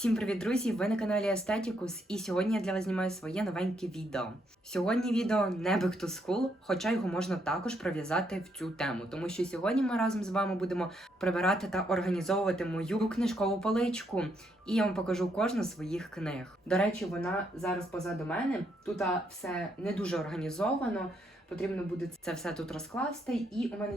Всім привіт, друзі! Ви на каналі Естетікус, і сьогодні я для вас знімаю своє новеньке відео. Сьогодні відео не Back to School, хоча його можна також прив'язати в цю тему, тому що сьогодні ми разом з вами будемо прибирати та організовувати мою книжкову поличку, і я вам покажу кожну з своїх книг. До речі, вона зараз позаду мене. Тут все не дуже організовано. Потрібно буде це все тут розкласти. І у мене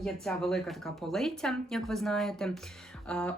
є ця велика така полиця, як ви знаєте.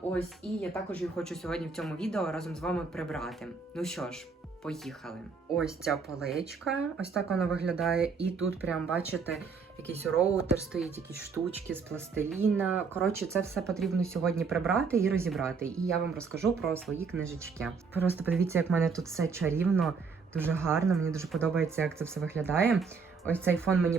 Ось, і я також її хочу сьогодні в цьому відео разом з вами прибрати. Ну що ж, поїхали. Ось ця поличка, ось так вона виглядає. І тут прям бачите, якийсь роутер стоїть, якісь штучки з пластиліна. Коротше, це все потрібно сьогодні прибрати і розібрати. І я вам розкажу про свої книжечки. Просто подивіться, як в мене тут все чарівно, дуже гарно. Мені дуже подобається, як це все виглядає. Ось цей фон мені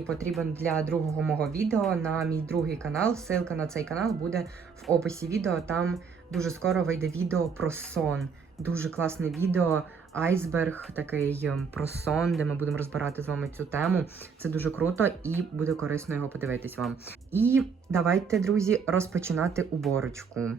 потрібен для другого мого відео на мій другий канал. Ссылка на цей канал буде в описі відео. Там дуже скоро вийде відео про сон. Дуже класне відео, айсберг такий ем, про сон, де ми будемо розбирати з вами цю тему. Це дуже круто і буде корисно його подивитись вам. І давайте, друзі, розпочинати уборочку.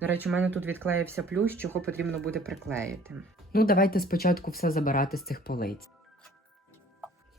До речі, у мене тут відклеївся плющ, чого потрібно буде приклеїти. Ну, давайте спочатку все забирати з цих полиць.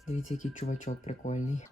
Дивіться, який чувачок прикольний.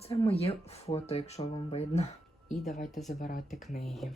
Це моє фото, якщо вам видно. І давайте забирати книги.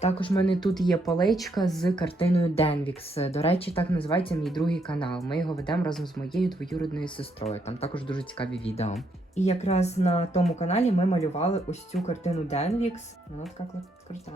Також в мене тут є поличка з картиною Денвікс. До речі, так називається мій другий канал. Ми його ведемо разом з моєю двоюрідною сестрою. Там також дуже цікаві відео. І якраз на тому каналі ми малювали ось цю картину Денвікс. Вона така крута.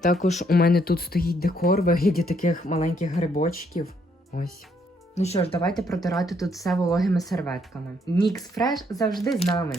Також у мене тут стоїть декор в вигляді таких маленьких грибочків. Ось. Ну що ж, давайте протирати тут все вологими серветками. Нікс Фреш завжди з нами.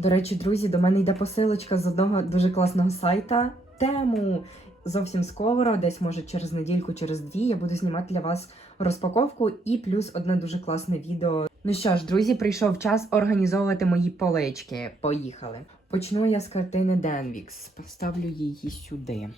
До речі, друзі, до мене йде посилочка з одного дуже класного сайта. Тему зовсім скоро, десь може через недільку, через дві. Я буду знімати для вас розпаковку і плюс одне дуже класне відео. Ну що ж, друзі, прийшов час організовувати мої полички. Поїхали. Почну я з картини Денвікс. Поставлю її сюди,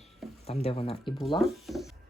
там де вона і була.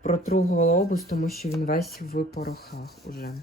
Протру глобус, тому що він весь в порохах уже.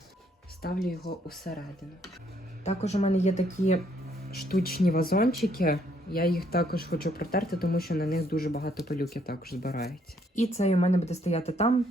Ставлю його усередину. Також у мене є такі штучні вазончики. Я їх також хочу протерти, тому що на них дуже багато пилюки також збирається. І цей у мене буде стояти там.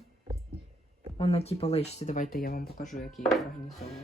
Он на тій поличці. Давайте я вам покажу, як я їх організовую.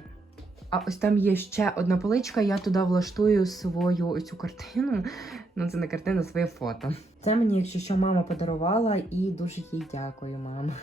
А ось там є ще одна поличка, я туди влаштую свою оцю картину. Ну, це не картина, своє фото. Це мені, якщо що, мама подарувала, і дуже їй дякую, мама.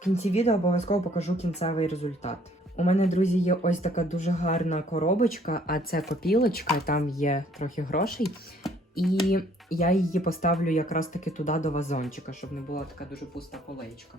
В кінці відео обов'язково покажу кінцевий результат. У мене, друзі, є ось така дуже гарна коробочка, а це копілочка, там є трохи грошей. І я її поставлю якраз таки туди до вазончика, щоб не була така дуже пуста поличка.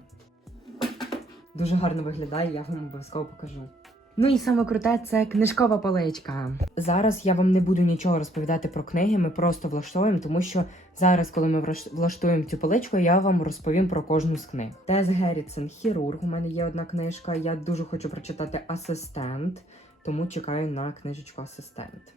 Дуже гарно виглядає, я вам обов'язково покажу. Ну і саме круте це книжкова поличка. Зараз я вам не буду нічого розповідати про книги, ми просто влаштуємо, тому що зараз, коли ми влаштуємо цю поличку, я вам розповім про кожну з книг. Тес Геррітсен, хірург. У мене є одна книжка. Я дуже хочу прочитати асистент, тому чекаю на книжечку асистент.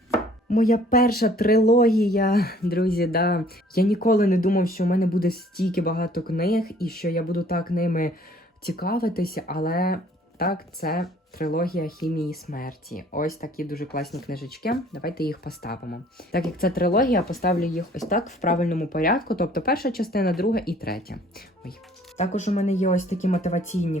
Моя перша трилогія, друзі, да. Я ніколи не думав, що в мене буде стільки багато книг і що я буду так ними цікавитися, але так, це трилогія хімії смерті. Ось такі дуже класні книжечки. Давайте їх поставимо. Так як це трилогія, поставлю їх ось так в правильному порядку, тобто перша частина, друга і третя. Ой. Також у мене є ось такі мотиваційні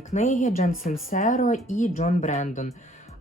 книги Джен Сенсеро і Джон Брендон.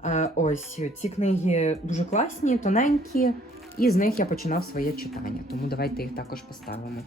Е, Ось ці книги дуже класні, тоненькі, і з них я починав своє читання, тому давайте їх також поставимо.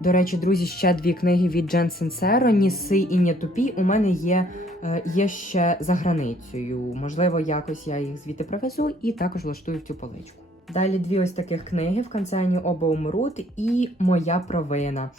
До речі, друзі, ще дві книги від Джен Сенсеро Ніси і не тупі. У мене є, є ще за границею. Можливо, якось я їх звідти привезу і також влаштую в цю поличку. Далі дві ось таких книги в концерні оба умруть і моя провина.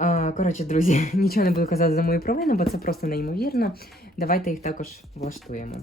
Е, Коротше, друзі, нічого не буду казати за мою провину, бо це просто неймовірно. Давайте їх також влаштуємо.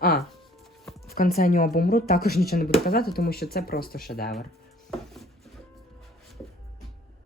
А, в концерні оба умруть також нічого не буду казати, тому що це просто шедевр.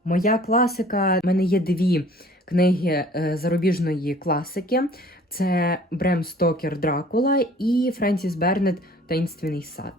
Моя класика. У мене є дві книги е, зарубіжної класики: це Брем Стокер Дракула і Френсіс Бернет Таїнственний сад.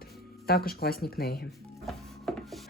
Також класні книги.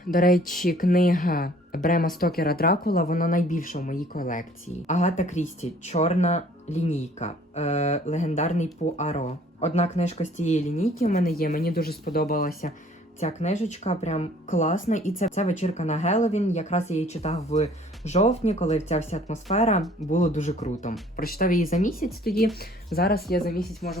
До речі, книга Брема Стокера Дракула, воно найбільше в моїй колекції. Агата Крісті, чорна лінійка, е, легендарний Пуаро. Одна книжка з цієї лінійки в мене є. Мені дуже сподобалася ця книжечка, прям класна. І це, це вечірка на Геловін. Якраз я її читав в жовтні, коли ця вся атмосфера було дуже круто. Прочитав її за місяць тоді. Зараз я за місяць можу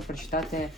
прочитати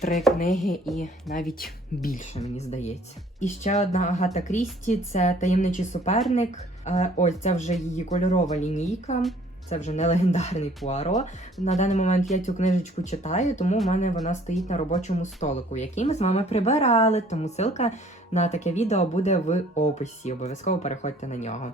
три книги і навіть більше, мені здається. І ще одна Агата Крісті це таємничий суперник. Е, Ось це вже її кольорова лінійка. Це вже не легендарний Пуаро. На даний момент я цю книжечку читаю, тому в мене вона стоїть на робочому столику, який ми з вами прибирали. Тому ссылка на таке відео буде в описі. Обов'язково переходьте на нього.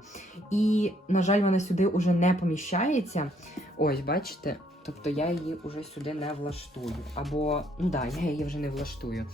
І, на жаль, вона сюди уже не поміщається. Ось, бачите? Тобто я її вже сюди не влаштую. Або, ну да, я її вже не влаштую.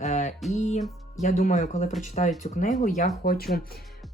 Е, і я думаю, коли прочитаю цю книгу, я хочу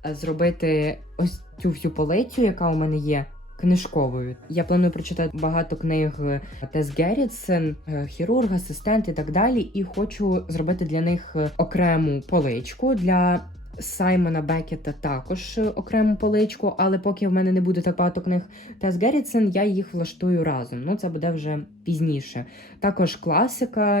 е, зробити ось цю всю полицю, яка у мене є. Книжковою. Я планую прочитати багато книг е, Тес Геррітсен, е, хірург, асистент і так далі. І хочу зробити для них е, окрему поличку для Саймона Бекета також е, окрему поличку, але поки в мене не буде так багато книг Тес Геррітсен, я їх влаштую разом. Ну це буде вже пізніше. Також класика,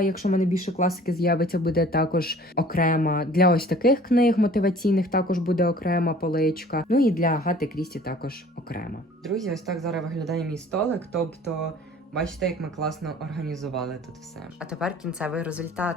якщо в мене більше класики з'явиться, буде також окрема. Для ось таких книг мотиваційних також буде окрема поличка. Ну і для Гати Крісті також окрема. Друзі, ось так зараз виглядає мій столик. Тобто, бачите, як ми класно організували тут все. А тепер кінцевий результат.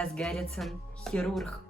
Тес Геррітсен, хірург.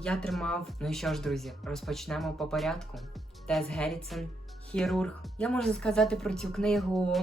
Я тримав. Ну і що ж, друзі, розпочнемо по порядку. Тес Геррітсен, хірург. Я можу сказати про цю книгу.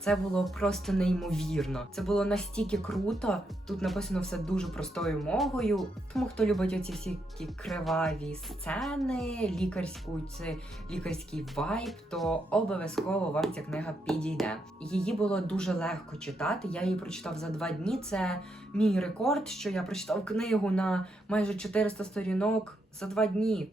Це було просто неймовірно. Це було настільки круто. Тут написано все дуже простою мовою. Тому хто любить оці всі криваві сцени, лікарську це лікарський вайб, то обов'язково вам ця книга підійде. Її було дуже легко читати. Я її прочитав за два дні. Це мій рекорд, що я прочитав книгу на майже 400 сторінок за два дні.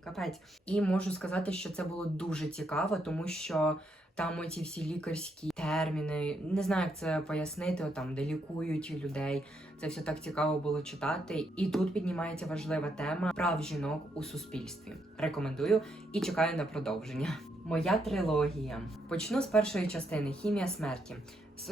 Капець. І можу сказати, що це було дуже цікаво, тому що. Там оці всі лікарські терміни, не знаю, як це пояснити, там, де лікують людей. Це все так цікаво було читати. І тут піднімається важлива тема прав жінок у суспільстві. Рекомендую і чекаю на продовження. Моя трилогія. Почну з першої частини Хімія смерті.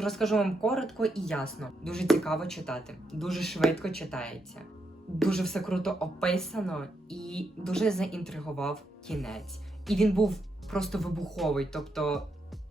Розкажу вам коротко і ясно. Дуже цікаво читати, дуже швидко читається. Дуже все круто описано і дуже заінтригував кінець. І він був просто вибуховий. Тобто,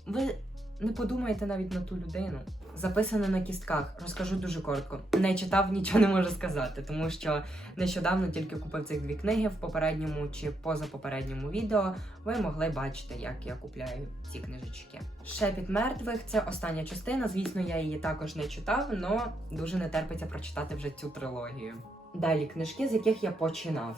ви не подумаєте навіть на ту людину. Записано на кістках, розкажу дуже коротко. Не читав, нічого не можу сказати, тому що нещодавно тільки купив цих дві книги в попередньому чи позапопередньому відео. Ви могли бачити, як я купляю ці книжечки. Шепіт мертвих це остання частина. Звісно, я її також не читав, але дуже не терпиться прочитати вже цю трилогію. Далі книжки, з яких я починав.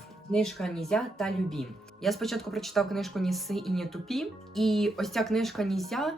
Книжка Нізя та Любім. Я спочатку прочитав книжку Ніси і не тупі, і ось ця книжка Нізя,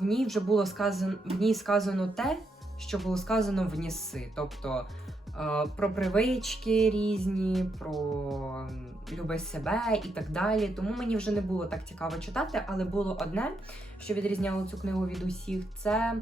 в ній вже було сказано в ній сказано те, що було сказано в Ніси. Тобто е, про привички різні, про люби себе і так далі. Тому мені вже не було так цікаво читати, але було одне, що відрізняло цю книгу від усіх, це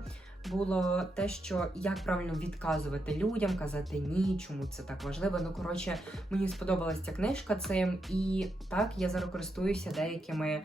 було те, що як правильно відказувати людям, казати ні, чому це так важливо. Ну коротше, мені сподобалась ця книжка цим, і так я зараз користуюся деякими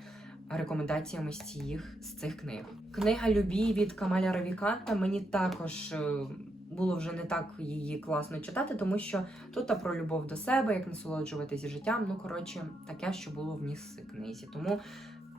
рекомендаціями з цих, з цих книг. Книга Любі від Камаля Равіканта мені також. е, Було вже не так її класно читати, тому що тут про любов до себе, як насолоджуватися життям. Ну коротше, таке, що було в Ніси книзі. Тому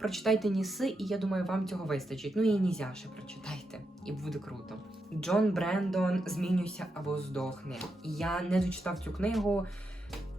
прочитайте Ніси, і я думаю, вам цього вистачить. Ну і Нізя ще прочитайте, і буде круто. Джон Брендон Змінюйся або здохне. Я не дочитав цю книгу.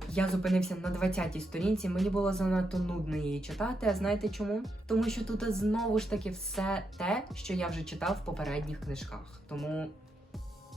Я зупинився на 20-й сторінці. Мені було занадто нудно її читати. А знаєте чому? Тому що тут знову ж таки все те, що я вже читав в попередніх книжках. Тому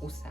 усе.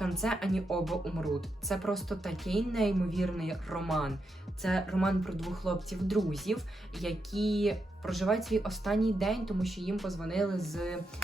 Конце ані оба умруть. Це просто такий неймовірний роман. Це роман про двох хлопців-друзів, які проживають свій останній день, тому що їм позвонили з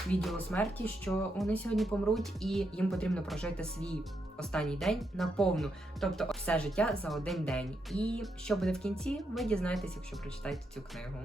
відділу смерті, що вони сьогодні помруть, і їм потрібно прожити свій останній день на повну, тобто все життя за один день. І що буде в кінці, ви дізнаєтесь, якщо прочитаєте цю книгу.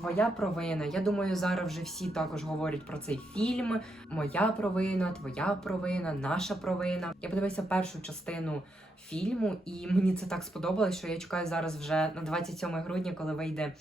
Твоя провина. Я думаю, зараз вже всі також говорять про цей фільм. Моя провина, твоя провина, наша провина. Я подивився першу частину фільму, і мені це так сподобалось, що я чекаю зараз вже на 27 грудня, коли вийде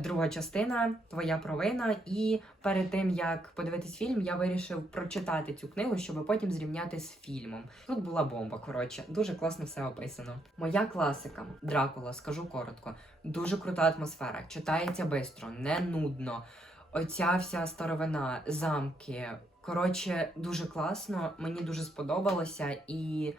друга частина Твоя провина. І перед тим як подивитись фільм, я вирішив прочитати цю книгу, щоб потім зрівняти з фільмом. Тут була бомба. Коротше, дуже класно все описано. Моя класика Дракула, скажу коротко. Дуже крута атмосфера, читається швидко, не нудно. Оця вся старовина, замки. Коротше, дуже класно, мені дуже сподобалося і.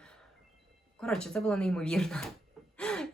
Коротше, це було неймовірно.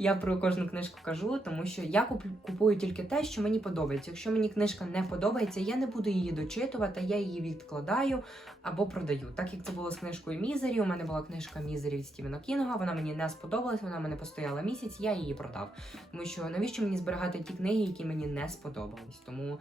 Я про кожну книжку кажу, тому що я куп- купую тільки те, що мені подобається. Якщо мені книжка не подобається, я не буду її дочитувати, я її відкладаю або продаю. Так як це було з книжкою Мізері, у мене була книжка Мізері від Стівена Кінга, вона мені не сподобалась, вона мене постояла місяць, я її продав. Тому що навіщо мені зберігати ті книги, які мені не сподобались? Тому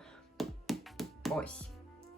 ось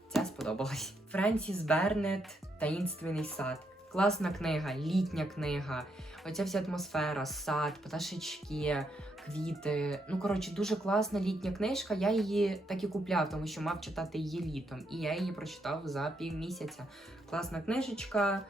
ця сподобалась. Френсіс Бернет Таїнственний сад. Класна книга, літня книга. Оця вся атмосфера, сад, пташечки, квіти. Ну, коротше, дуже класна літня книжка. Я її так і купляв, тому що мав читати її літом. І я її прочитав за півмісяця. Класна книжечка.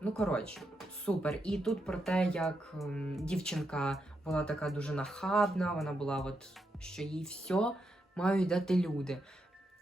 Ну, коротше, супер. І тут про те, як ем, дівчинка була така дуже нахабна, вона була, от, що їй все мають дати люди.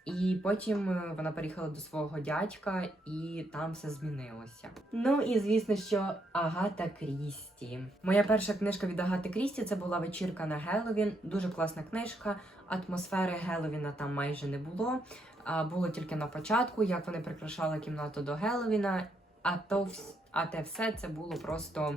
І потім е, вона переїхала до свого дядька, і там все змінилося. Ну і звісно, що Агата Крісті. Моя перша книжка від Агати Крісті це була вечірка на Геловін. Дуже класна книжка. Атмосфери Геловіна там майже не було. А було тільки на початку, як вони прикрашали кімнату до Геловіна. А то а те все це було просто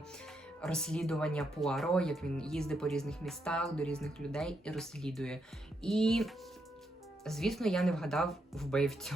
розслідування Пуаро, як він їздить по різних містах до різних людей і розслідує. І Звісно, я не вгадав вбивцю.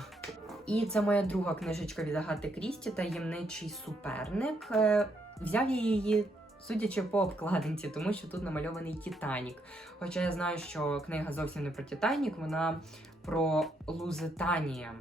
І це моя друга книжечка від Агати Крісті таємничий суперник. Е, Взяв я її, судячи по обкладинці, тому що тут намальований Титанік. Хоча я знаю, що книга зовсім не про Титанік, вона про Лузитанія,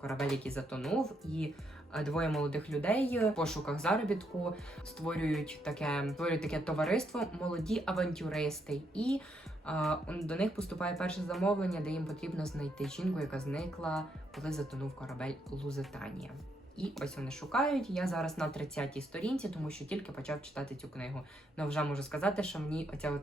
корабель, який затонув, і двоє молодих людей в пошуках заробітку створюють таке, створюють таке товариство, молоді авантюристи. І а, до них поступає перше замовлення, де їм потрібно знайти жінку, яка зникла, коли затонув корабель Лузитанія. І ось вони шукають. Я зараз на 30-й сторінці, тому що тільки почав читати цю книгу. Ну вже можу сказати, що мені оця от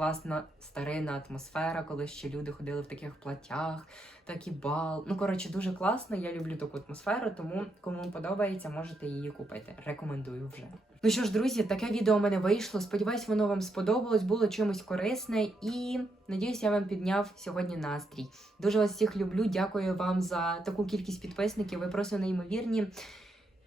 класна старинна атмосфера, коли ще люди ходили в таких платтях, такі бал. Ну коротше, дуже класно. Я люблю таку атмосферу, тому кому подобається, можете її купити. Рекомендую вже. Ну що ж, друзі, таке відео у мене вийшло. Сподіваюсь, воно вам сподобалось, було чимось корисне і надіюсь, я вам підняв сьогодні настрій. Дуже вас всіх люблю. Дякую вам за таку кількість підписників. Ви просто неймовірні.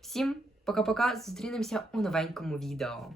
Всім пока-пока. Зустрінемося у новенькому відео.